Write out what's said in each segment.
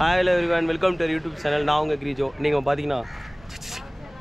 Hello everyone welcome to YouTube channel நான் உங்கள் கிரிஜோ. நீங்கள் பார்த்தீங்கன்னா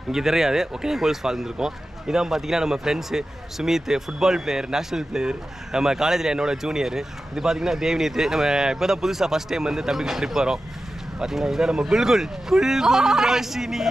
இங்கே தெரியாது. ஓகே கோல்ஸ் வாழ்ந்துருக்கோம். இதான் பார்த்தீங்கன்னா நம்ம friends Sumit football player national player நம்ம காலேஜில் என்னோட ஜூனியர் இது பார்த்தீங்கன்னா தேவ்னீத் நம்ம இப்போ தான் புதுசாக ஃபஸ்ட் டைம் வந்து தம்பிக்கு ட்ரிப் வரோம். பார்த்தீங்கன்னா இதான் நம்ம குல்குல். குல்குல் ரோஷினி.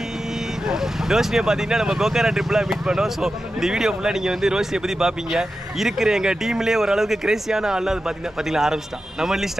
ரோஷினியை பார்த்தீங்கன்னா நம்ம கோகரா ட்ரிப்லாம் மீட் பண்ணோம். ஸோ இந்த வீடியோ ஃபுல்லாக நீங்கள் வந்து ரோஷினியை பற்றி பார்ப்பீங்க இருக்கிற எங்கள் டீம்லேயே ஓரளவுக்கு கிரேசியான ஆள்லாம் அது பார்த்தீங்கன்னா பார்த்தீங்கன்னா ஆரம்பிச்சிட்டான். நம்ம ஒன்லி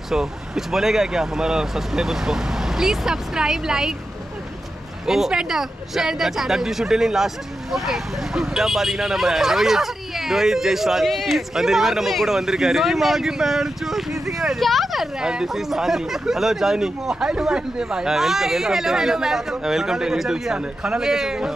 ஸ்டார்டட் ஸோ कुछ बोलेगा क्या हमारा सब्सक्राइबर्स को Please subscribe, like, and Oh, spread the share the that, that channel. you should tell in last Okay. இதான் பாத்தீங்கன்னா நம்ம ரோஹித் ரோஹித் ஜெய்ஸ்வால் அந்த இவர் நம்ம கூட வந்திருக்காரு क्या कर रहा and है? this is Chandni hello Chandni uh, welcome welcome to uh, welcome to YouTube channel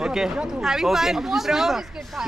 okay okay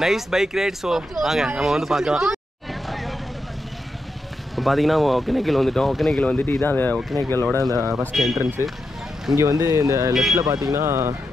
nice bike ride so வாங்க நம்ம வந்து பார்க்கலாம் இப்போ பார்த்தீங்கன்னா ஒகேனக்கல் வந்துட்டோம். ஒகேனக்கல் வந்துட்டு இதான் அந்த ஒகேனக்கலோட அந்த ஃபஸ்ட் என்ட்ரன்ஸு இங்கே வந்து இந்த லெஃப்ட்டில் பார்த்தீங்கன்னா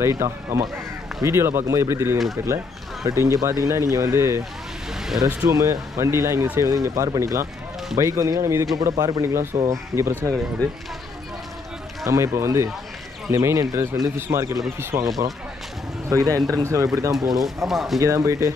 ரைட்டா ஆமாம் வீடியோவில் பார்க்கும்போது எப்படி தெரியும் எனக்கு தெரியல. பட் இங்கே பார்த்தீங்கன்னா நீங்கள் வந்து ரெஸ்ட் ரூமு வண்டிலாம் இங்கே சைடு வந்து இங்கே பார்க் பண்ணிக்கலாம். பைக் வந்தீங்கன்னா நம்ம இதுக்குள்ள கூட பார்க் பண்ணிக்கலாம். ஸோ இங்கே பிரச்சனை கிடையாது. நம்ம இப்போ வந்து இந்த மெயின் என்ட்ரன்ஸ் வந்து ஃபிஷ் மார்க்கெட்டில் போய் ஃபிஷ் வாங்க போகிறோம் ஸோ இதான் என்ட்ரன்ஸ் நம்ம இப்படி தான் போகணும். இங்கே தான் போயிட்டு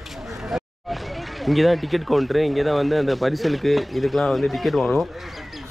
இங்கே தான் டிக்கெட் கவுண்ட்ரு இங்கே தான் வந்து அந்த பரிசலுக்கு இதுக்கெலாம் வந்து டிக்கெட் வாங்கணும்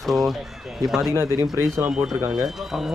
ஸோ இங்கே பார்த்தீங்கன்னா தெரியும் ப்ரைஸ் எல்லாம் போட்டிருக்காங்க.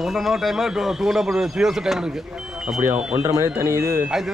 ஒன்றரை மணி time two two hundred three hours time இருக்கு. அப்படியா? ஒன்றரை மணி நேரம் தனி இது? அது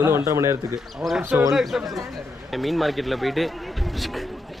வந்து ஒன்றரை மணி நேரத்துக்கு. ஸோ மீன் மார்க்கெட்டில் போயிட்டு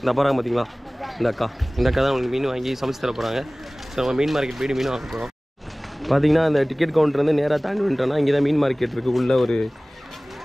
இந்த போகிறாங்க பார்த்தீங்களா இந்த அக்கா. இந்த அக்கா தான் உங்களுக்கு மீன் வாங்கி சமைச்சு தர போகிறாங்க ஸோ நம்ம மீன் மார்க்கெட் போயிட்டு மீன் வாங்க போகிறோம் பார்த்தீங்கன்னா அந்த டிக்கெட் கவுண்டர் வந்து நேராக தாண்டி வந்துட்டோம்னா இங்கே தான் மீன் மார்க்கெட் இருக்குது உள்ள ஒரு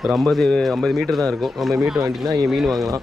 ஒரு ஐம்பது ஐம்பது மீட்டர் தான் இருக்கும் ஐம்பது மீட்டர் வாங்கிட்டிங்கன்னா இங்கே மீன் வாங்கலாம்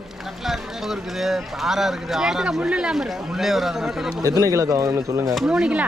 இருக்குது ஆறா இருக்குது ஆறா முள்ளு இல்லாம இருக்கு உள்ளே வராது பெரிய எத்தனை கிலோக்கா வாங்கணும்னு சொல்லுங்கள் மூணு கிலோ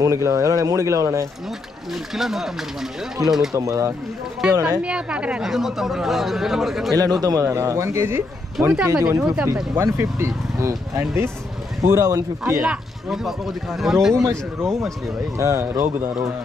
மூணு கிலோ எவ்வளோண்ணே மூணு கிலோ எவ்வளோண்ணே நூத் ஒரு கிலோ நூற்றம்பது ரூபாண்ணா கிலோ நூற்றம்பதா கிலோ எவ்வளோண்ணே கம்மியா பாக்குறாங்க இது நூற்றம்பது ரூபா இது நூற்றம்பது ரூபா இல்லை நூற்றம்பதாண்ணா one kg one KG one fifty 150 ம் and this பூரா ஒன் ஃபிஃப்டி rohu मछली rohu मछली है भाई ஆ ரோகு தான் ரோகு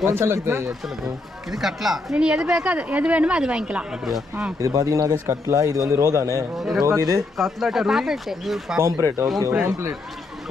कौन सा लगता है अच्छा लगता है இது கட்லா நீ எது பேக்கோ அது எது வேணுமோ அது வாங்கிக்கலாம் அப்படியா ஆ. இது பார்த்தீங்கன்னா கட்லா இது வந்து ரோகானே ரோகு இது பாக்கெட்டு பாம்ப்ரேட் ஓகே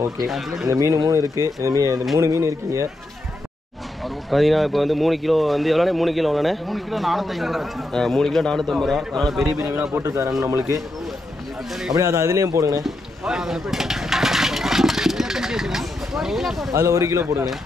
ஓகே இந்த மீன் மூணு இருக்குது இந்த மீன் இந்த மூணு மீன் இருக்குங்க பார்த்தீங்கன்னா இப்போ வந்து மூணு கிலோ வந்து எவ்வளோண்ணே மூணு கிலோ எவ்வளோண்ணே மூணு கிலோ நானூற்றி ஐம்பது ரூபா வச்சு ஆ, மூணு கிலோ நானூற்றம்பது ரூபா அதனால் பெரிய பெரிய மீனாக போட்டிருக்காரு நம்மளுக்கு அப்படியே அது அதுலேயும் போடுங்கண்ணே அதில் ஒரு கிலோ போடுங்கண்ணே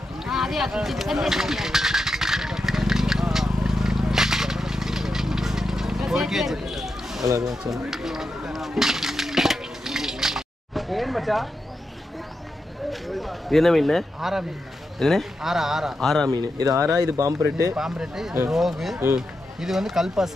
இது என்ன மீன்? ஆறா மீன். என்ன? ஆறா ஆறா ஆறா மீன். இது ஆறா இது பாம்பரெட்டு பாம்பரெட்டு ரோகு. ம். இது வந்து கல்பாஸ்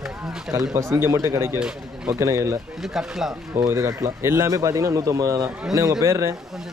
கல்பாஸ் இங்கே மட்டும் கிடைக்கிறது. ஓகேண்ணா இல்லை. இது கட்லா. ஓ இது கட்டலாம் எல்லாமே பார்த்தீங்கன்னா நூற்றம்பது தான். என்ன? உங்கள் பேர்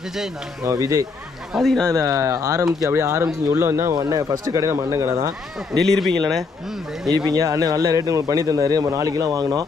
விஜய்ண்ணா ஓ விஜய். பார்த்தீங்கன்னா இதை ஆரம்பிச்சு அப்படியே ஆரம்பிச்சு இங்கே உள்ள வந்தால் அண்ணன் ஃபஸ்ட்டு கடை நம்ம அண்ணன் கடை தான். டெய்லி இருப்பீங்களண்ணே? ம் இருப்பீங்க. அண்ணன் நல்ல ரேட்டு உங்களுக்கு பண்ணி தந்தார். நம்ம நாலு கிலோ வாங்கினோம்.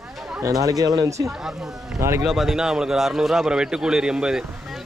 நாலு கிலோ எவ்வளோ இருந்துச்சு? நாலு கிலோ பார்த்தீங்கன்னா நம்மளுக்கு ஒரு அறநூறுவா அப்புறம் வெட்டுக்கூலி எண்பது.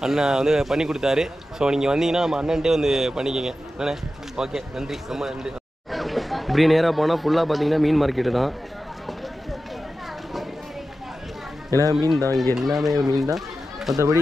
அண்ணன் வந்து பண்ணி கொடுத்தாரு. ஸோ நீங்கள் வந்தீங்கன்னா நம்ம அண்ணன்ட்டே வந்து பண்ணிக்கங்க. அண்ணே ஓகே. நன்றி. ரொம்ப நன்றி. இப்படி நேராக போனால் ஃபுல்லாக பார்த்தீங்கன்னா மீன் மார்க்கெட்டு தான். எல்லா மீன் தான் இங்கே எல்லாமே மீன் தான். மற்றபடி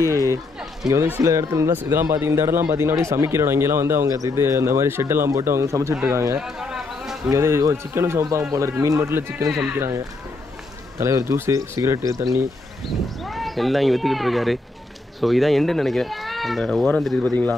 இங்கே வந்து சில இடத்துலலாம் இதெல்லாம் பார்த்தி இந்த இடம்லாம் பார்த்தீங்கன்னா அப்படியே சமைக்கிற இடம். இங்கெல்லாம் வந்து அவங்க இது அந்த மாதிரி ஷெட்டெல்லாம் போட்டு அவங்க சமைச்சிட்ருக்காங்க இங்கே வந்து ஓ சிக்கனும் சமைப்பாங்க போல இருக்குது மீன் மட்டும் இல்லை சிக்கனும் சமைக்கிறாங்க. தலைவர் ஜூஸு சிகரெட்டு தண்ணி எல்லாம் இங்கே விற்றுக்கிட்டு இருக்காரு. ஸோ இதான் எண்டுன்னு நினைக்கிறேன். அந்த ஓரம் தெரியுது பார்த்தீங்களா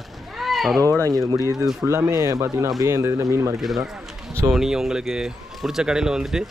அதோட இங்கே முடியுது. ஃபுல்லாமே பார்த்தீங்கன்னா அப்படியே இந்த இதில் மீன் மார்க்கெட்டு தான். ஸோ நீங்கள் உங்களுக்கு பிடிச்ச கடையில் வந்துட்டு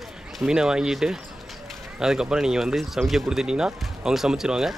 மீனை வாங்கிட்டு அதுக்கப்புறம் நீங்கள் வந்து சமைக்க கொடுத்துட்டிங்கன்னா அவங்க சமைச்சிருவாங்க.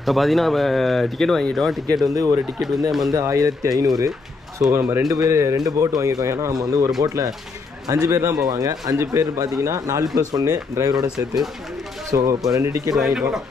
இப்போ பார்த்தீங்கன்னா நம்ம டிக்கெட் வாங்கிட்டோம். டிக்கெட் வந்து ஒரு டிக்கெட் வந்து நம்ம வந்து ஆயிரத்தி ஐநூறு. ஸோ நம்ம ரெண்டு பேர் ரெண்டு போட் வாங்கியிருக்கோம். ஏன்னா நம்ம வந்து ஒரு போட்டில் அஞ்சு பேர் தான் போவாங்க. அஞ்சு பேர் பார்த்தீங்கன்னா நாலு ப்ளஸ் ஒன்று டிரைவரோட சேர்த்து. ஸோ இப்போ ரெண்டு டிக்கெட் வாங்கிட்டோம்.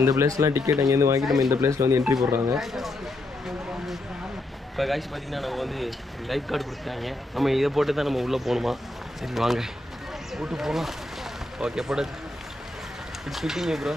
இந்த பிளேஸ்லாம் டிக்கெட் அங்கேருந்து வாங்கிட்டு நம்ம இந்த பிளேஸில் வந்து என்ட்ரி போடுறாங்க. இப்போ காய்ச்சி பார்த்தீங்கன்னா நம்ம வந்து லைஃப் கார்டு கொடுத்துட்டாங்க. நம்ம இதை போட்டு தான் நம்ம உள்ளே போகணுமா? சரி வாங்க. போட்டு போகலாம் ஓகே போட்டு இட்ஸ் ஃபிட்டிங் ப்ரோ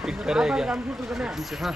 ஃபிட் கரெக்டாக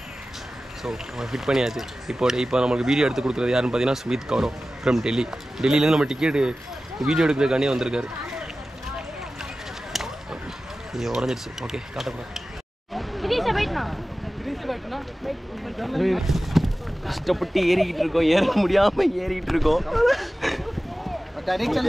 ஸோ நம்ம ஃபிட் பண்ணியாச்சு. இப்போ இப்போ நம்மளுக்கு வீடியோ எடுத்து கொடுக்குறது யாருன்னு பார்த்தீங்கன்னா சுமித் கௌரவ் ஃப்ரம் டெல்லி டெல்லியிலேருந்து நம்ம டிக்கெட்டு வீடியோ எடுக்கிறதுக்காண்டே வந்திருக்காரு. ஐயோ உடஞ்சிருச்சு ஓகே காட்டக்கூடாது கஷ்டப்பட்டு ஏறிக்கிட்டு இருக்கோம் ஏற முடியாம ஏறிக்கிட்டு இருக்கோம்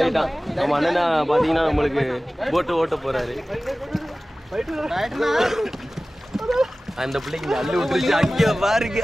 ரைட்டா நம்ம அண்ணனா பார்த்தீங்கன்னா நம்மளுக்கு போட்டு ஓட்ட போறாரு அந்த பிள்ளைக்கு இங்க அள்ளு விட்டுருச்சு அங்கே பாருங்க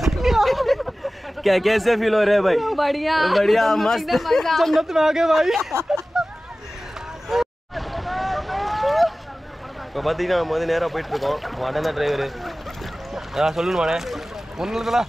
क्या कैसे फील हो रहा है भाई बढ़िया बढ़िया मस्त जन्नत में आ गए भाई இப்போ பார்த்தீங்கன்னா நம்ம வந்து நேராக போயிட்டு இருக்கோம் மடன் தான் டிரைவரு அதான் சொல்லணும் மடே ஒன்றும் இல்லைடா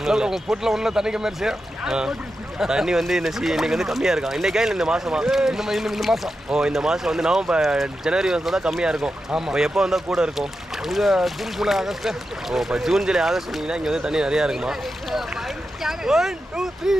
இல்லை உங்கள் போட்டில் ஒன்றும் தண்ணி கம்மியாயிருச்சு ஆ தண்ணி வந்து இந்த சி இன்னைக்கு வந்து கம்மியாக இருக்கும் இன்னைக்கா இல்லை இந்த மாசமா இந்த மா- இந்த இந்த மாதம் ஓ இந்த மாதம் வந்து நவம்பர் ஜனவரி மாதம் தான் கம்மியாக இருக்கும் ஆமா. இப்போ எப்போ வந்தால் கூட இருக்கும் இது ஜூன் ஜூலை ஆகஸ்ட்டு ஓ இப்போ ஜூன் ஜூலை ஆகஸ்ட் வந்தீங்கன்னா இங்கே வந்து தண்ணி நிறையா இருக்குமா ஒன் டூ த்ரீ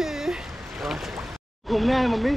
घूमने आए मम्मी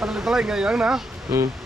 அதில் இதெல்லாம் இங்கே இறங்கினா ம்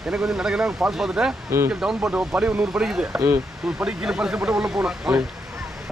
எனக்கு வந்து நடக்கணும் பாஸ் பார்த்துட்டு டவுன் போட்டு படி நூறு படிக்குது. நூறு படி கீழே பரிசு போட்டு உள்ளே போகணும்.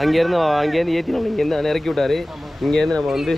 அங்கேருந்து அங்கேருந்து ஏற்றி நம்ம இங்கேருந்து இறக்கி விட்டாரு. இங்கேருந்து நம்ம வந்து.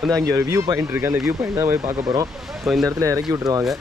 வந்து அங்கே ஒரு வியூ பாயிண்ட் இருக்குது அந்த வியூ பாயிண்ட் தான் போய் பார்க்க போகிறோம் ஸோ இந்த இடத்துல இறக்கி விட்டுருவாங்க.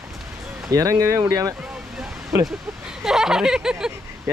இறங்கவே முடியாமல்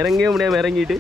இறங்கவே முடியாமல் இறங்கிட்டு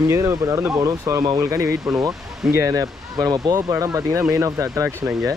இங்கேருந்து நம்ம இப்போ நடந்து போகணும். ஸோ நம்ம அவங்களுக்காண்டி வெயிட் பண்ணுவோம். இங்கே இப்போ நம்ம போக போகிற இடம் பார்த்தீங்கன்னா மெயின் ஆஃப் த அட்ராக்ஷன் இங்கே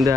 இந்த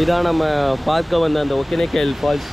இதான் நம்ம பார்க்க வந்த அந்த ஒகேனக்கல் ஃபால்ஸ்.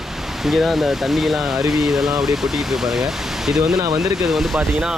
இங்கே தான் அந்த தண்ணியெல்லாம் அருவி இதெல்லாம் அப்படியே கொட்டிக்கிட்டு இருப்பாருங்க இது வந்து நான் வந்திருக்கிறது வந்து பார்த்தீங்கன்னா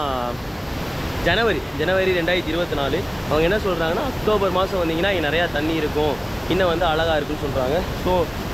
ஜனவரி ஜனவரி ரெண்டாயிரத்தி இருபத்தி நாலு. அவங்க என்ன சொல்கிறாங்கன்னா அக்டோபர் மாதம் வந்தீங்கன்னா இங்கே நிறையா தண்ணி இருக்கும். இன்னும் வந்து அழகாக இருக்குன்னு சொல்கிறாங்க ஸோ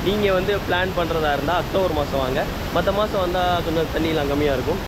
நீங்கள் வந்து பிளான் பண்ணுறதா இருந்தால் அக்டோபர் மாதம் வாங்க. மற்ற மாதம் வந்தால் கொஞ்சம் தண்ணியெலாம் கம்மியாக இருக்கும்.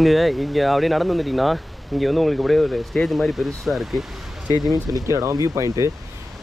இந்த இங்கே அப்படியே நடந்து வந்துட்டிங்கன்னா இங்கே வந்து உங்களுக்கு அப்படியே ஒரு ஸ்டேஜ் மாதிரி பெருசாக இருக்குது ஸ்டேஜ் மீன்ஸ் நிற்கிற இடம் வியூ பாயிண்ட்டு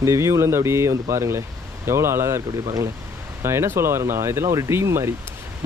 இந்த வியூலேருந்து அப்படியே வந்து பாருங்களேன். எவ்வளோ அழகாக இருக்குது அப்படியே பாருங்களேன். நான் என்ன சொல்ல வரேன்னா இதெல்லாம் ஒரு ட்ரீம் மாதிரி.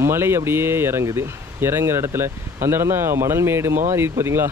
மலை அப்படியே இறங்குது. இறங்குற இடத்துல அந்த இடம் தான் மணல் மேடு மாதிரி இருக்குது பார்த்தீங்களா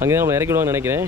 அங்கே தான் நம்ம இறக்கிடுவாங்கன்னு நினைக்கிறேன்.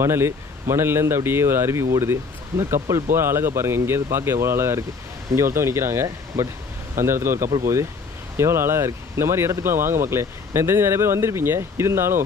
மணல் மணல்லேருந்து அப்படியே ஒரு அருவி ஓடுது. அந்த கப்பல் போகிற அழகாக பாருங்கள் இங்கேருந்து பார்க்க எவ்வளோ அழகாக இருக்குது இங்கே ஒருத்தவங்க நிற்கிறாங்க பட் அந்த இடத்துல ஒரு கப்பல் போகுது. எவ்வளோ அழகாக இருக்குது இந்த மாதிரி இடத்துக்குலாம் வாங்க மக்களே. எனக்கு தெரிஞ்சு நிறைய பேர் வந்திருப்பீங்க. இருந்தாலும்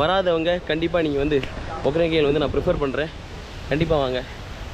வராதவங்க கண்டிப்பாக நீங்கள் வந்து ஒக்கரங்கையில் வந்து நான் ப்ரிஃபர் பண்ணுறேன் கண்டிப்பாக வாங்க.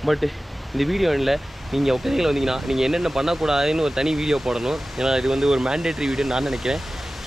பட் இந்த வீடியோ இல்லை நீங்கள் ஒக்கரங்கையில் வந்தீங்கன்னா நீங்கள் என்னென்ன பண்ணக்கூடாதுன்னு ஒரு தனி வீடியோ போடணும். ஏன்னா இது வந்து ஒரு மேண்டேட்ரி வீடியோ நான் நினைக்கிறேன்.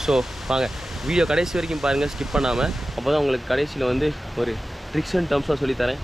ஸோ வாங்க. வீடியோ கடைசி வரைக்கும் பாருங்கள் ஸ்கிப் பண்ணாமல் அப்போ தான் உங்களுக்கு கடைசியில் வந்து ஒரு ட்ரிக்ஸ் அண்ட் டர்ம்ஸாக சொல்லித்தரேன்.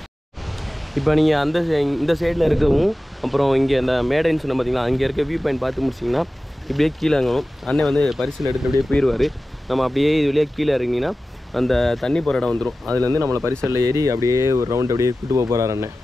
இப்போ நீங்கள் அந்த இந்த சைடில் இருக்கவும் அப்புறம் இங்கே அந்த மேடைன்னு சொன்ன பார்த்தீங்களா அங்கே இருக்க வியூ பாயிண்ட் பார்த்து முடிச்சிங்கன்னா இப்படியே கீழே இறங்கணும். அண்ணன் வந்து பரிசில் எடுத்து அப்படியே போயிடுவார் நம்ம அப்படியே இது வழியாக கீழே இறங்கிங்கன்னா அந்த தண்ணி போகிற இடம் வந்துடும் அதுலேருந்து நம்மளை பரிசலில் ஏறி அப்படியே ஒரு ரவுண்ட் அப்படியே கூட்டு போக போகிறார் அண்ணன்.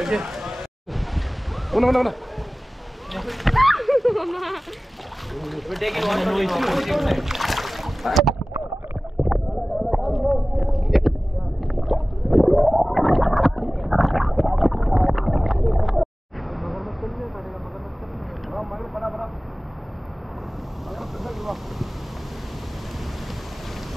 ஓகே ஒன்று ஒன்று ஒன்று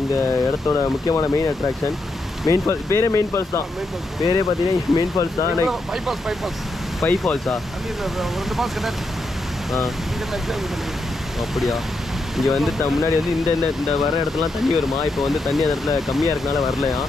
இந்த இடத்தோட முக்கியமான மெயின் அட்ராக்ஷன் மெயின் ஃபால் பேரே மெயின் ஃபால்ஸ் தான். பேரே பார்த்தீங்கன்னா மெயின் ஃபால்ஸ் தான். Five falls five falls five ஃபால்ஸா ரெண்டு கிடையாது ஆ. அப்படியா? இங்கே வந்து முன்னாடி வந்து இந்த இந்த இந்த வர இடத்துலலாம் தண்ணி வருமா? இப்போ வந்து தண்ணி அந்த இடத்துல கம்மியாக இருக்கனால வரலையா?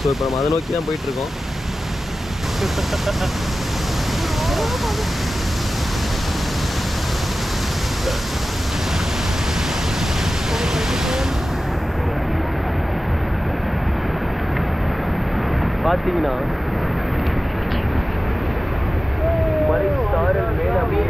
ஸோ இப்போ நம்ம அதை நோக்கி தான் போயிட்டுருக்கோம். பார்த்தீங்கன்னா மலை சாரல் மேலே அப்படியே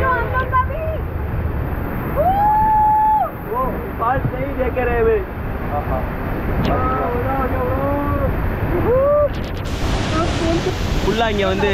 पास नहीं देख रहे वे ஃபுல்லாக இங்கே வந்து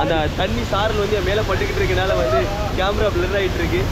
அந்த தண்ணி சாரல் வந்து என் மேலே பட்டுக்கிட்டு இருக்கனால வந்து கேமரா பிளர் ஆகிட்டு இருக்கு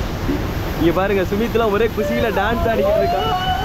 இங்கே பாருங்க சுமித்லாம் ஒரே குசியில் டான்ஸ் ஆடிக்கிட்டு இருக்கான்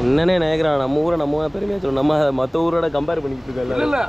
என்னன்னே நினைக்கிறான். நம்ம ஊரை நம்ம பெருமையாக சொல்லணும் நம்ம மற்ற ஊரோட கம்பேர் பண்ணிக்கிட்டு இல்ல இருக்கோம் இல்ல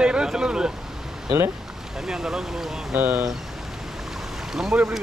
நைக்கிறது சின்னது என்ன? ஆ. நம்ம ஊர் எப்படி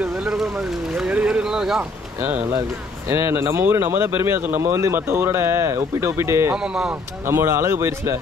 ஏரி ஏரி நல்லா இருக்கா? ஆ நல்லா இருக்கு. ஏன்னா நம்ம ஊர் நம்ம தான் பெருமையாக சொல்லணும் நம்ம வந்து மற்ற ஊரோட ஒப்பிட்டு ஒப்பிட்டு ஆமாம்மா. நம்மளோட அழகு போயிடுச்சுல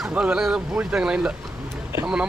அப்புறம் விலை பூச்சிட்டாங்க லைன்ல நம்ம நம்ம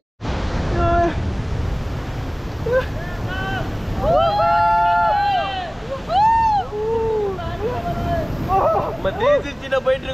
போயிட்டு இருக்கோம் ப்ரோ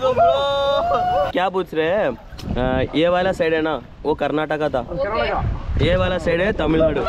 क्या पूछ रहे हैं अ, ये वाला साइड है ना वो कर्नाटका था கர்நாடகா ये वाला साइड है तमिलनाडु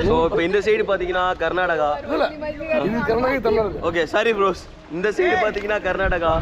ஸோ இப்போ இந்த சைடு பார்த்தீங்கன்னா கர்நாடகா இல்ல இது Karnataka Tamil Nadu okay sorry bros இந்த சைடு பார்த்தீங்கன்னா கர்நாடகா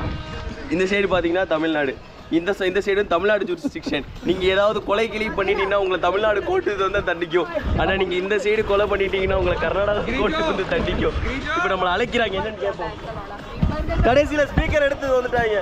இந்த சைடு பார்த்தீங்கன்னா தமிழ்நாடு இந்த சை- இந்த சைடு தமிழ்நாடு ஜூரிஸ்டிக்ஷன் நீங்கள் ஏதாவது கொலை கிளி பண்ணிட்டீங்கன்னா உங்களை தமிழ்நாடு கோர்ட்டு இது வந்து தண்டிக்கும். ஆனால் நீங்கள் இந்த சைடு கொலை பண்ணிட்டீங்கன்னா உங்களை கர்நாடகா கோர்ட்டு வந்து தண்டிக்கும். இப்போ நம்மளை அழைக்கிறாங்க. என்னன்னு கேட்போம் கடைசியில் ஸ்பீக்கர் எடுத்து வந்துட்டாங்க.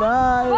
பாய்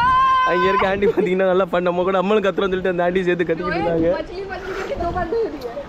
அங்கே இருக்க ஆண்டி பார்த்தீங்கன்னா நல்லா பண்ண நம்ம கூட நம்மளும் கத்துறோம்னு சொல்லிட்டு அந்த ஆண்டி சேர்த்து கத்திக்கிட்டு இருந்தாங்க.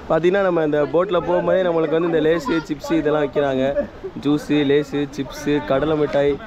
பார்த்தீங்கன்னா நம்ம இந்த போட்டில் போகும்போதே நம்மளுக்கு வந்து இந்த லேஸு சிப்ஸு இதெல்லாம் வைக்கிறாங்க. ஜூஸு லேஸு சிப்ஸு கடலை மிட்டாய்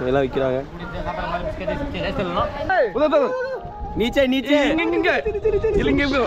இதெல்லாம் விற்கிறாங்க நீச்சே நீச்சே. இங்க இங்க இங்க.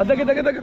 அதக்கு தக்கு தக்கு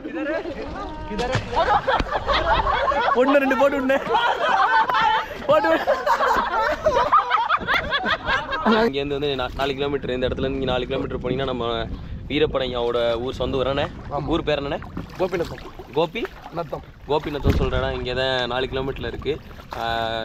ஒன்று ரெண்டு போட்டு விடுனே. போட்டு இங்கேருந்து வந்து நாலு கிலோமீட்டர் இந்த இடத்துல இருந்து நாலு கிலோமீட்டர் போனீங்கன்னா நம்ம வீரப்பனையாவோட ஊர் சொந்த ஊர் என்ன ஊர் பேர் என்னண்ணே? கோபிநத்தம் கோபி? நத்தம். கோபிநாத்தம் சொல்கிற இடம் இங்கே தான் நாலு கிலோமீட்டரில் இருக்குது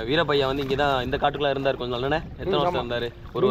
வீரப்பையா வந்து இங்கே தான் இந்த காட்டுக்குள்ளே இருந்தார் கொஞ்சம் நல்லண்ணே எத்தனை வருஷம் இருந்தார்? ஒரு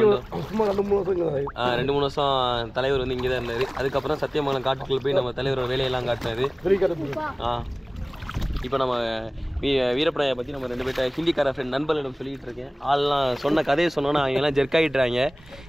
சும்மா ரெண்டு மூணு வருஷம் ரெண்டு மூணு வருஷம் தலைவர் வந்து இங்கே தான் இருந்தார். அதுக்கப்புறம் சத்தியமங்கலம் காட்டுக்குள்ளே போய் நம்ம தலைவர் வேலையெல்லாம் காட்டினாரு. ஆ இப்போ நம்ம வீரப்பராயை பற்றி நம்ம ரெண்டு பேர்ட்ட ஹிந்திக்கார ஃப்ரெண்ட் நண்பர்களிடம் சொல்லிகிட்டு இருக்கேன் ஆள்லாம் சொன்ன கதையை சொன்னோன்னா அவங்கெல்லாம் ஜெர்க் ஆகிட்டுறாங்க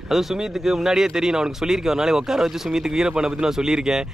அதுவும் சுமித்துக்கு முன்னாடியே தெரியும் நான் உனக்கு சொல்லியிருக்கேன் ஒரு நாளே. உட்கார வச்சு சுமித்துக்கு வீரப்பனை பற்றி நான் சொல்லியிருக்கேன்.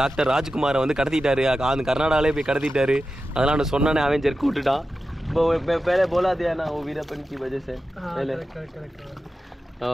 டாக்டர் ராஜ்குமாரை வந்து கடத்திட்டாரு. அந்த கர்நாடகாலே போய் கடத்திட்டாரு. அதெல்லாம் நான் சொன்னானே அவன் ஜெர்க் விட்டுட்டான். இப்போ பேரே போலா தியா நான் ஓ வீரப்பன் சார்? வஜே சே பேலே ஓ.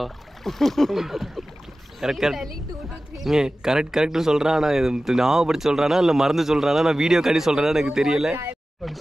கரெக்ட் கரெக்ட் கரெக்ட் கரெக்ட்னு சொல்கிறான் ஆனால் ஞாபகப்படுத்தி சொல்கிறானா இல்லை மறந்து சொல்கிறானா நான் வீடியோ காட்டி சொல்கிறேன்னா எனக்கு தெரியல.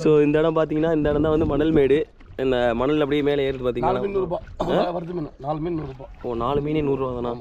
ஸோ இந்த இடம் பார்த்தீங்கன்னா இந்த இடம் தான் வந்து மணல் மேடு. இந்த மணல் அப்படியே மேலே ஏறுது மீன் பார்த்தீங்கன்னா ஓ நாலு மீனே நூறுரூவா தானா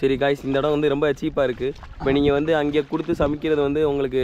சரி காய்ஸ் இந்த இடம் வந்து ரொம்ப சீப்பாக இருக்குது இப்போ நீங்கள் வந்து அங்கே கொடுத்து சமைக்கிறது வந்து உங்களுக்கு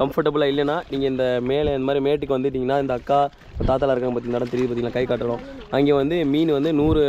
கம்ஃபர்டபுளாக இல்லைன்னா நீங்கள் இந்த மேலே இந்த மாதிரி மேட்டுக்கு வந்துட்டீங்கன்னா இந்த அக்கா தாத்தாலாம் இருக்காங்க பார்த்தீங்கன்னா இடம் தெரியுது பார்த்தீங்களா கை காட்டணும் அங்கே வந்து மீன் வந்து நூறு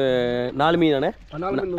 நாலு மீன்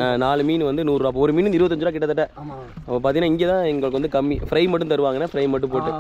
ஆ, நாலு மீன் வந்து நூறுரூவா. ஒரு மீன் இருபத்தஞ்சு ரூபா கிட்டத்தட்ட. அப்போ பார்த்தீங்கன்னா இங்கே தான் எங்களுக்கு வந்து கம்மி. ஃப்ரை மட்டும் தருவாங்கண்ணே ஃப்ரை மட்டும் போட்டு.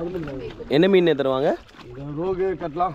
என்ன மீன் தருவாங்க? இந்த ரோகு கட்லாம்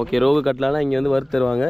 ஓகே ரோகு கட்லாலாம் இங்கே வந்து வறுத்து தருவாங்க.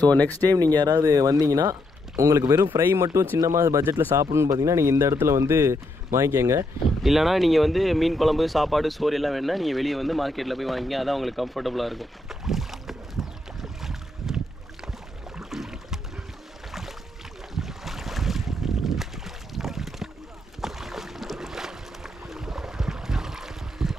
ஸோ நெக்ஸ்ட் டைம் நீங்கள் யாராவது வந்தீங்கன்னா உங்களுக்கு வெறும் ஃப்ரை மட்டும் சின்னமாக பட்ஜெட்டில் சாப்பிடணும்னு பார்த்தீங்கன்னா நீங்கள் இந்த இடத்துல வந்து வாங்கிக்கோங்க. இல்லைனா நீங்கள் வந்து மீன் குழம்பு சாப்பாடு சோறு எல்லாம் வேணுன்னா நீங்கள் வெளியே வந்து மார்க்கெட்டில் போய் வாங்கிங்க. அதான் உங்களுக்கு கம்ஃபர்டபுளாக இருக்கும்.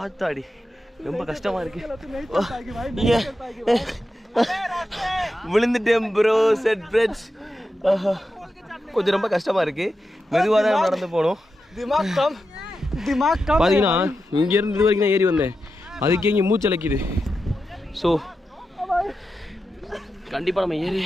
ஆத்தாடி. ரொம்ப கஷ்டமா இருக்கு. விழுந்துட்டேன் ப்ரோ செட் பிரச் கொஞ்சம் ரொம்ப கஷ்டமா இருக்கு. மெதுவாக தான் நடந்து போனோம் பார்த்தீங்கன்னா இங்கேருந்து இது வரைக்கும் நான் ஏறி வந்தேன். அதுக்கே இங்கே மூச்சலைக்குது ஸோ கண்டிப்பாக நம்ம ஏறி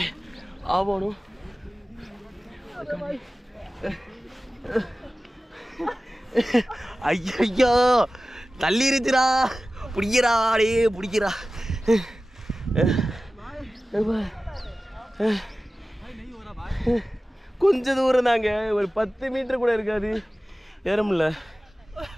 ஆகணும். ஐயா தள்ளி இருச்சுடா. பிடிக்கிறா டே பிடிக்கிறா. கொஞ்ச தூரம் தாங்க. ஒரு பத்து மீட்டர் கூட இருக்காது. ஏற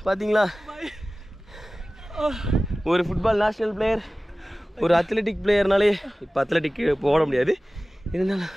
பார்த்தீங்களா ஒரு ஃபுட்பால் நேஷ்னல் பிளேயர் ஒரு அத்லெட்டிக் பிளேயர்னாலே இப்போ அத்லெட்டிக் போட முடியாது. இருந்தாலும்.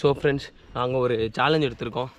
ஸோ ஃப்ரெண்ட்ஸ் நாங்கள் ஒரு சேலஞ்ச் எடுத்திருக்கோம்.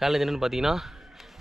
சேலஞ்ச் என்னென்னு பார்த்தீங்கன்னா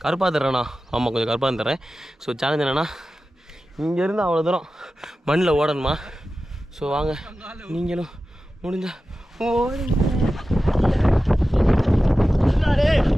கருப்பாக தர்றேண்ணா ஆமாம் கொஞ்சம் கருப்பாக தர்றேன் ஸோ சேலஞ்ச் என்னென்னா இங்கேருந்து அவ்வளோ தூரம் மண்ணில் ஓடணுமா? ஸோ வாங்க. நீங்களும் முடிஞ்சா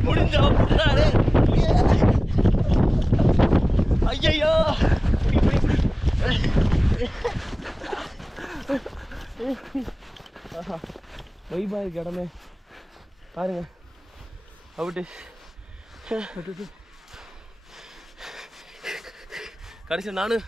முடிஞ்சா ஐயோ வைபா இருக்கு இடமே. பாருங்க. அவுட்டு கடைசியில் நானும்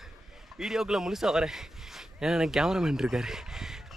வீடியோக்குள்ளே முழுசாக வரேன். ஏன்னா எனக்கு கேமராமேன் இருக்காரு.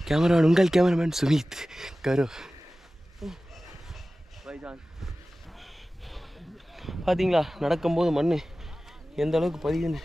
கேமராமேன் உங்கள் கேமராமேன் சுமித். கரு. பைஜான் பார்த்தீங்களா நடக்கும்போது மண் எந்த அளவுக்கு பதியுதுன்னு.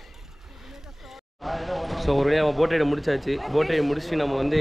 ஸோ ஒரு வழியாக போட் ரைடை முடிச்சாச்சு. போட் ரைடு முடிச்சுட்டு நம்ம வந்து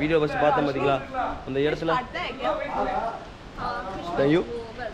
வீடியோ ஃபஸ்ட் பார்த்தோம் பார்த்தீங்களா அந்த இடத்துல. ஐயோ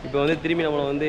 இப்போ வந்து திரும்பி நம்மளை வந்து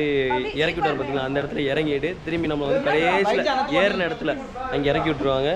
இறக்கி விட்டார் பார்த்தீங்களா? அந்த இடத்துல இறங்கிட்டு திரும்பி நம்மளை வந்து கடைசியில் ஏறின இடத்துல அங்கே இறக்கி விட்டுருவாங்க.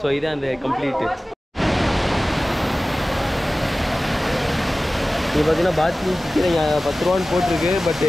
ஸோ இதான் அந்த கம்ப்ளீட்டு இங்கே பார்த்தீங்கன்னா பாத்ரூம் டிக்கெட் இங்கே பத்து ரூபான்னு போட்டிருக்கு. பட்டு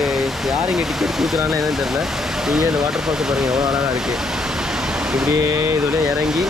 யார் இங்கே டிக்கெட் கொடுக்குறான்னு என்னன்னு தெரில நீங்கள் இந்த வாட்டர் ஃபால்ஸை பாருங்கள் எவ்வளோ அழகாக இருக்குது இப்படியே இதோட இறங்கி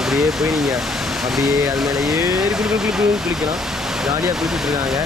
இப்படியே போய் நீங்கள் அப்படியே அது மேலே ஏறி குளி குளி குளி குளிக்கலாம். ஜாலியாக குளிச்சுட்டு இருக்காங்க.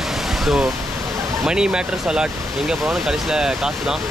ஸோ மணி மேட்டர்ஸ் அலாட் எங்கே போனாலும் கடைசியில் காசு தான்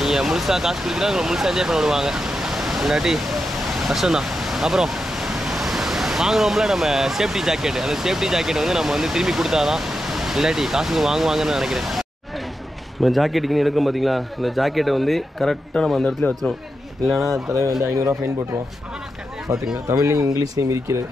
நீங்கள் முழுசாக காசு கொடுக்குறா உங்களை முழுசாக என்ஜாய் பண்ண விடுவாங்க. இல்லாட்டி கஷ்டம்தான். அப்புறம் வாங்குறோம்ல நம்ம சேஃப்டி ஜாக்கெட் அந்த சேஃப்டி ஜாக்கெட் வந்து நம்ம வந்து திரும்பி கொடுத்தா தான் இல்லாட்டி காசுக்கு வாங்குவாங்கன்னு நினைக்கிறேன். நம்ம ஜாக்கெட்டுக்குன்னு எடுக்கிறோம் பார்த்தீங்களா இந்த ஜாக்கெட்டை வந்து கரெக்டாக நம்ம அந்த இடத்துல வச்சிடும் இல்லைன்னா தலைவர் வந்து ஐநூறுரூவா ஃபைன் போட்டுருவோம் பார்த்துங்க தமிழ்லையும் இங்கிலீஷ்லையும் இருக்கிறது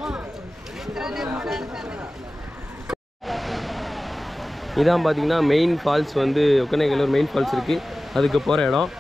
இதான் பார்த்தீங்கன்னா மெயின் ஃபால்ஸ் வந்து ஒக்கனைகள் ஒரு மெயின் ஃபால்ஸ் இருக்குது அதுக்கு போகிற இடம்.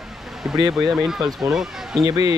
இப்படியே போய் தான் மெயின் ஃபால்ஸ் போகணும். நீங்கள் போய்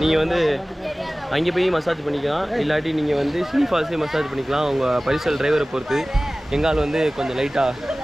நீங்கள் வந்து அங்கே போய் மசாஜ் பண்ணிக்கலாம். இல்லாட்டி நீங்கள் வந்து ஸ்ரீ ஃபால்ஸே மசாஜ் பண்ணிக்கலாம். உங்கள் பரிசல் டிரைவரை பொறுத்து. எங்கால் வந்து கொஞ்சம் லைட்டாக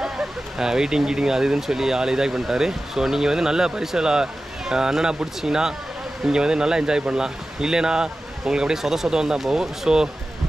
வெயிட்டிங் கீட்டிங் அது இதுன்னு சொல்லி ஆள் இதாக பண்ணிட்டாரு. ஸோ நீங்கள் வந்து நல்ல பரிசலாக அண்ணனா பிடிச்சிங்கன்னா நீங்கள் வந்து நல்லா என்ஜாய் பண்ணலாம். இல்லைன்னா உங்களுக்கு அப்படியே சொத சொதம் தான் போகும். ஸோ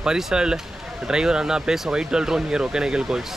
பரிசல் டிரைவர் அண்ணா பிளேஸ் வைட்டல் ரோன் நியர் ஒகேனகல் கோல்ஸ்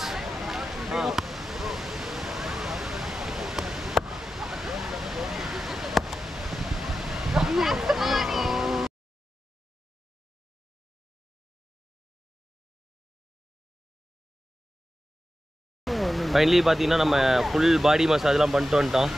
ஃபைனலி பார்த்தீங்கன்னா நம்ம ஃபுல் பாடி மசாஜ்லாம் பண்ணிட்டு வந்துட்டோம்.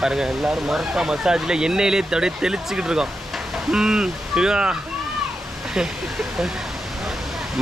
பாருங்க எல்லாரும் மொரட்டா மசாஜில் எண்ணெயிலே அப்படியே தெளிச்சுக்கிட்டு இருக்கோம். ம்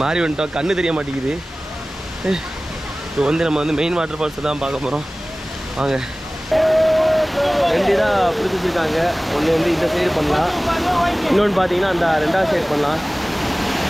மாறி வந்துட்டோம். கண்ணு தெரிய மாட்டேங்குது. இப்போ வந்து நம்ம வந்து மெயின் வாட்டர் ஃபால்ஸை தான் பார்க்க போகிறோம் வாங்க. ரெண்டு தான் பிடிச்சி வச்சுருக்காங்க ஒன்று வந்து இந்த சைடு பண்ணலாம். இன்னொன்று பார்த்தீங்கன்னா அந்த ரெண்டாவது சைடு பண்ணலாம்.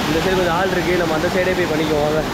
இந்த சைடு கொஞ்சம் ஆள் இருக்குது நம்ம அந்த சைடே போய் பண்ணிக்குவோம். வாங்க.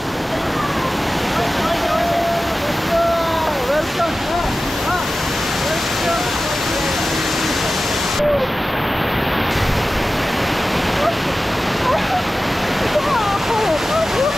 Oh, oh, oh.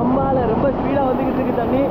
அம்மாவில் ரொம்ப ஸ்பீடாக வந்துக்கிட்டு இருக்கு தண்ணி.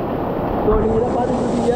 ஸோ நீங்கள் தான் பார்த்துட்டு இருக்கீங்க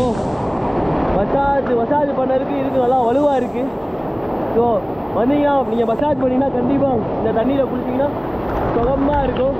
ஓ மசாஜ் மசாஜ் பண்ணதுக்கு இதுக்கு நல்லா வலுவாக இருக்குது ஸோ வந்தீங்கன்னா நீங்கள் மசாஜ் பண்ணீங்கன்னா கண்டிப்பாக இந்த தண்ணியில் குளிச்சிங்கன்னா சுகமாக இருக்கும்.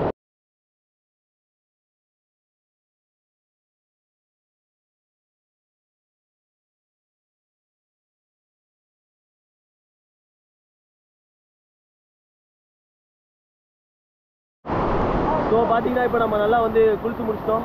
பார்த்தீங்கன்னா இப்போ நம்ம நல்லா வந்து குளித்து முடிச்சிட்டோம்.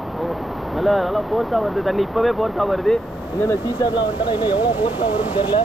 நல்லா நல்லா ஃபோர்ஸாக வருது. தண்ணி இப்போவே ஃபோர்ஸாக வருது. இன்னும் இந்த சீசன்லாம் இன்னும் எவ்வளோ ஃபோர்ஸாக வரும்னு தெரில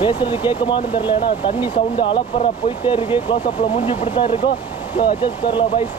பேசுறது கேட்குமான்னு தெரில ஏன்னா தண்ணி சவுண்டு அலப்பற போயிட்டே இருக்கு. க்ளோஸ்அப்பில் மூஞ்சி இப்படி தான் இருக்கும். ஸோ அட்ஜஸ்ட் தெரில பாய்ஸ்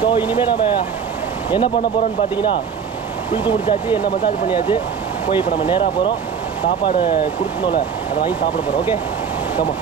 ஸோ இனிமேல் நம்ம என்ன பண்ண போகிறோம்னு பார்த்தீங்கன்னா குளித்து முடிச்சாச்சு. என்ன மசாஜ் பண்ணியாச்சு. போய் இப்போ நம்ம நேராக போகிறோம் சாப்பாடு கொடுக்கணும்ல அதை வாங்கி சாப்பிட போகிறோம் ஓகே கம்மா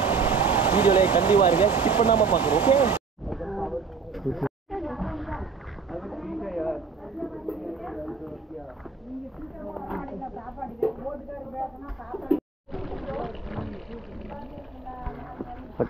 வீடியோவில் கண்டிப்பாக இருங்க. ஸ்கிப் பண்ணாமல் பார்க்குறோம் ஓகே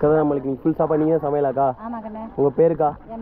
அக்கா நம்மளுக்கு நீ ஃபுல் சாப்பாடு நீங்கள் தான் சமையலாக்கா உங்கள் பேருக்கா? என்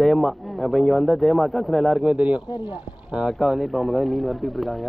ஜெயம்மா. இப்போ இங்கே வந்தால் ஜெயம்மா அக்கா சொன்னால் எல்லாருக்குமே தெரியும். அக்கா வந்து இப்போ நமக்கு வந்து மீன் வறுத்துக்கிட்டு இருக்காங்க.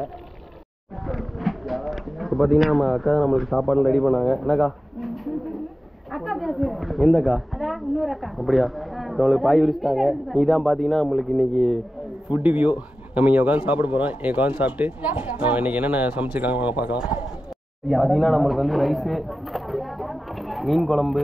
இப்போ பார்த்தீங்கன்னா நம்ம அக்கா தான் நம்மளுக்கு சாப்பாடு ரெடி பண்ணாங்க. என்னக்கா? எந்தக்கா? அப்படியா? நம்மளுக்கு பாய் விரிச்சிட்டாங்க. இதான் பார்த்தீங்கன்னா நம்மளுக்கு இன்னைக்கு ஃபுட் வியூ நம்ம இங்கே உட்காந்து சாப்பிட போகிறோம் இங்கே உட்காந்து சாப்பிட்டு இன்னைக்கு என்னென்ன சமைச்சிருக்காங்க வாங்க பார்க்கலாம். பார்த்தீங்கன்னா நம்மளுக்கு வந்து ரைஸு மீன் குழம்பு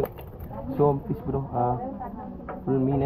ஷோ ஃபிஷ் ப்ரோ ஆ ஃபுல் மீன்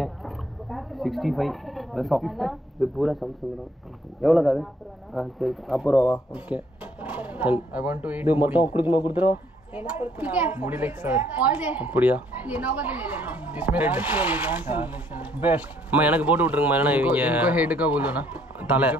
சிக்ஸ்டி ஃபைவ் ரசம் இது பூரா சம்சங் தான் எவ்வளோக்கா அது ஆ சரி நாற்பது ரூபாவா? ஓகே. ஐ வாண்ட் டு இது மொத்தம் கொடுக்கும்போது கொடுத்துருவா அப்படியா? எனக்கு போட்டு விட்டுருங்கம்மா இல்லைனா இவங்க ஹெட்டுக்கா தலை.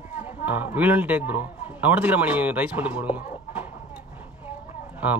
வீல் ஒன்லி டேக் ப்ரோ நான் நீங்கள் ரைஸ் பண்ணிட்டு போடுங்க ஆ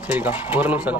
சரிக்கா. ஒரு நிமிஷம்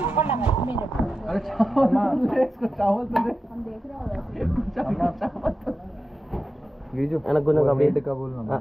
எனக்கு கொஞ்சம் அப்படியே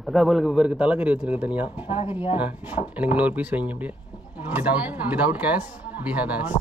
அக்கா போலுக்கு இவருக்கு தலைக்கறி வச்சிருங்க தனியாக எனக்கு இன்னொரு பீஸ் வைங்க அப்படியே. without without cash we have S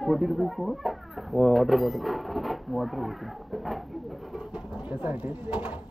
forty rupees four water bottle water होती कैसा है टेस्ट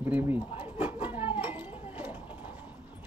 ग्रेवी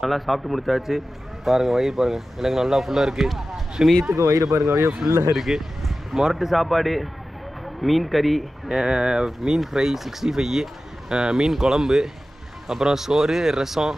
நல்லா சாப்பிட்டு முடிச்சாச்சு பாருங்கள் வயிறு பாருங்கள் எனக்கு நல்லா ஃபுல்லாக இருக்குது சுமீத்துக்கு வயிறு பாருங்கள் வயிறு ஃபுல்லாக இருக்குது மொரட்டு சாப்பாடு மீன் கறி அஹ், மீன் ஃப்ரை சிக்ஸ்டி ஃபைவ் மீன் குழம்பு அப்புறம் சோறு ரசம்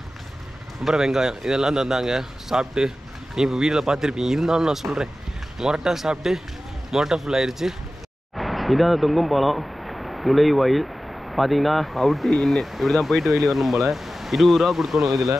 அப்புறம் வெங்காயம் இதெல்லாம் தந்தாங்க. சாப்பிட்டு நீ இப்போ வீட்டில் பார்த்துருப்பீங்க. இருந்தாலும் நான் சொல்கிறேன் மொரட்டா சாப்பிட்டு மொரட்டா ஃபுல் ஆயிடுச்சு இதான் அந்த தொங்கும் பாலம் நுழைவாயில் பார்த்தீங்கன்னா அவுட்டு இன்னு இப்படி தான் போயிட்டு வெளியே வரணும் போல். இருபது ரூபா கொடுக்கணும் இதில்.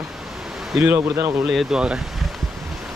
இருபது ரூபா கொடுத்தா நம்ம உள்ளே ஏற்றுவாங்க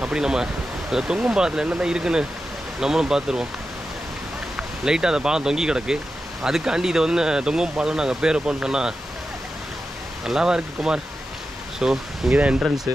அப்படி நம்ம அந்த தொங்கும் பாலத்தில் என்ன தான் இருக்குன்னு நம்மளும் பார்த்துருவோம். லைட்டாக அந்த பாலம் தொங்கி கிடக்கு. அதுக்காண்டி இதை வந்து தொங்கும் பாலம் நாங்கள் பேர் வைப்போம்னு சொன்னால் நல்லாவா இருக்குது குமார்? ஸோ இங்கே தான் என்ட்ரன்ஸு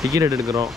டிக்கெட் எடுக்கிறோம்.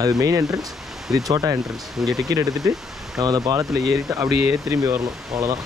அது மெயின் என்ட்ரன்ஸ் இது சோட்டா என்ட்ரன்ஸ் இங்கே டிக்கெட் எடுத்துகிட்டு நம்ம அந்த பாலத்தில் ஏறிட்டு அப்படியே திரும்பி வரணும். அவ்வளோதான்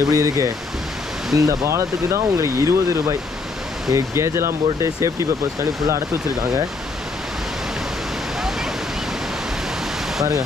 எப்படி இருக்கு? இந்த பாலத்துக்கு தான் உங்களுக்கு இருபது ரூபாய். கேஜெல்லாம் போட்டு சேஃப்டி பர்பஸ் பண்ணி ஃபுல்லாக அடைச்சி வச்சுருக்காங்க. பாருங்க.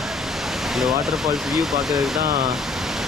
இந்த வாட்டர் ஃபால்ஸ் வியூ பார்க்குறதுக்கு தான்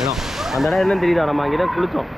இடம். அந்த இடம் என்னன்னு தெரியுதா? நம்ம அங்கே தான் குளித்தோம்.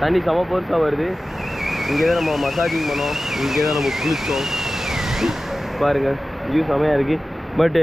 தண்ணி செம பெருசாக வருது. இங்கே தான் நம்ம மசாஜிங் பண்ணோம். இங்கே தான் நம்ம குளித்தோம் பாருங்கள் வியூ செமையாக இருக்குது பட்டு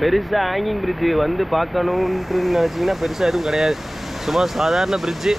பெருசாக ஹேங்கிங் பிரிட்ஜு வந்து பார்க்கணுன்ட்டு நினச்சிங்கன்னா பெருசாக எதுவும் கிடையாது. சும்மா சாதாரண பிரிட்ஜு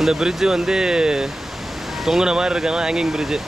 இந்த பிரிட்ஜு வந்து தொங்குன மாதிரி இருக்காங்க ஹேங்கிங் பிரிட்ஜு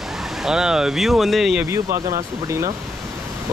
ஆனால் வியூ வந்து நீங்கள் வியூ பார்க்கணும்னு ஆசைப்பட்டிங்கன்னா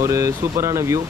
ஒரு சூப்பரான வியூ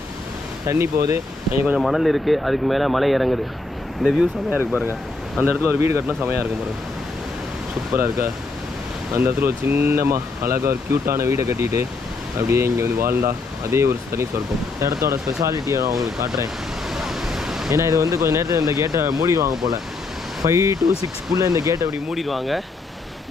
தண்ணி போகுது. அங்கே கொஞ்சம் மணல் இருக்குது அதுக்கு மேலே மலை இறங்குது. இந்த வியூ செம்மையாக இருக்குது பாருங்கள் அந்த இடத்துல ஒரு வீடு கட்டினா செமையாக இருக்கும் பாருங்க. சூப்பராக இருக்கா? அந்த இடத்துல ஒரு சின்னமாக அழகாக ஒரு க்யூட்டான வீடை கட்டிட்டு அப்படியே இங்கே வந்து வாழ்ந்தா அதே ஒரு தனி சொர்க்கம். இந்த இடத்தோட ஸ்பெஷாலிட்டியை நான் உங்களுக்கு காட்டுறேன். ஏன்னா இது வந்து கொஞ்சம் நேரத்தில் இந்த கேட்டை மூடிடுவாங்க போல். ஃபைவ் டு சிக்ஸ்க்குள்ளே இந்த கேட்டை அப்படி மூடிடுவாங்க.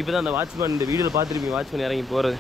இப்போ தான் அந்த வாட்ச்மேன் இந்த வீடியோவில் பார்த்துருப்பீங்க வாட்ச்மேன் இறங்கி போகிறது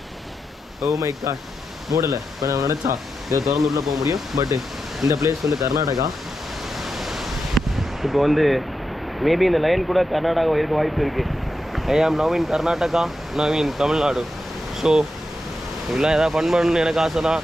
ஓ oh மை காட் மூடலை. இப்போ நான் நினச்சா இதை திறந்து உள்ளே போக முடியும். பட்டு இந்த பிளேஸ் வந்து கர்நாடகா. இப்போ வந்து மேபி இந்த லைன் கூட கர்நாடகா இருக்க வாய்ப்பு இருக்குது I am now in Karnataka now in Tamil Nadu so இதெல்லாம் எதாவது ஃபன் பண்ணணும்னு எனக்கு ஆசை தான்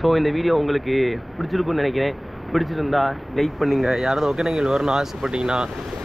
ஸோ இந்த வீடியோ உங்களுக்கு பிடிச்சிருக்குன்னு நினைக்கிறேன். பிடிச்சிருந்தா லைக் பண்ணுங்கள் யாராவது ஒகேனங்கள் வரணும்னு ஆசைப்பட்டீங்கன்னா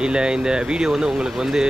இல்லை இந்த வீடியோ வந்து உங்களுக்கு வந்து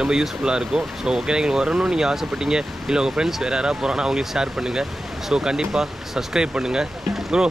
ரொம்ப யூஸ்ஃபுல்லாக இருக்கும். ஸோ ஒகேனங்கள் வரணும்னு நீங்கள் ஆசைப்பட்டீங்க இல்லை உங்கள் ஃப்ரெண்ட்ஸ் வேறு யாராவது போகிறாங்கன்னா அவங்களுக்கு ஷேர் பண்ணுங்கள் ஸோ கண்டிப்பாக சப்ஸ்கிரைப் பண்ணுங்கள் ப்ரோ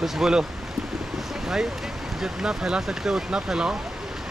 குஸ் போலோ भाई जितना फैला सकते हो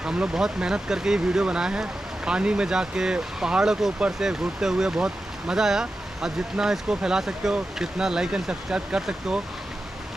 हम लोग बहुत मेहनत करके ये वीडियो बनाए हैं पानी में जाके पहाड़ों के ऊपर से घूमते हुए बहुत मज़ा आया और जितना इसको फैला सकते हो जितना लाइक एंड सब्सक्राइब कर सकते हो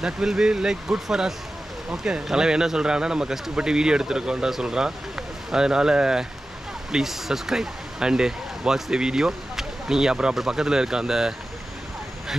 that will be like good for us okay தலைவன் என்ன சொல்கிறான்னா நம்ம கஷ்டப்பட்டு வீடியோ எடுத்துருக்கோம்டா சொல்கிறான் அதனால் please subscribe and watch the video நீங்கள் அப்புறம் அப்புறம் பக்கத்தில் இருக்க அந்த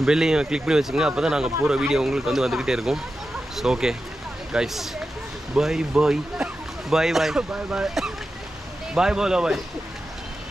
பெல்லையும் கிளிக் பண்ணி வச்சுங்க அப்போ தான் நாங்கள் போகிற வீடியோ உங்களுக்கு வந்து வந்துக்கிட்டே இருக்கும் so okay guys bye bye bye bye bye bye बोलो भाई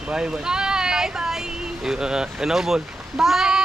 बाय बाय बाय बाय बोल बाय